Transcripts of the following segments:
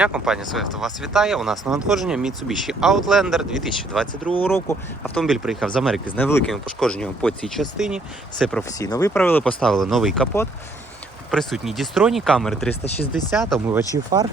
Дня, Компанія Swift вас вітає. У нас на надходження Mitsubishi Outlander 2022 року. Автомобіль приїхав з Америки з невеликими пошкодженнями по цій частині. Все професійно виправили, поставили новий капот. Присутні дістроні, камери 360, омивачі фар.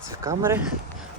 Це камери.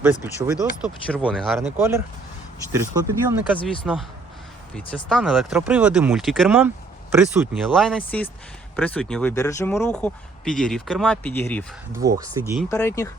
Безключовий доступ, червоний гарний колір. Чотири склопідйомника, звісно. Дивіться електроприводи, мультикермо. Присутній Line Assist, присутній вибір режиму руху, підігрів керма, підігрів двох сидінь передніх.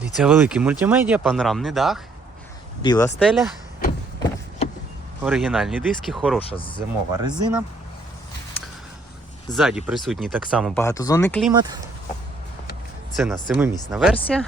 Дивіться, великий мультимедіа, панорамний дах, біла стеля, оригінальні диски, хороша зимова резина. Ззаді присутній так само багатозонний клімат. Це у нас семимісна версія.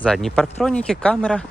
Задні парктроніки, камера.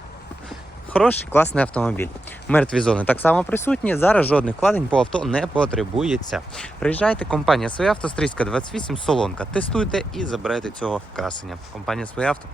Хороший, класний автомобіль. Мертві зони так само присутні. Зараз жодних вкладень по авто не потребується. Приїжджайте, компанія Своє авто, Стрійська 28, Солонка. Тестуйте і забирайте цього красення. Компанія Своє авто.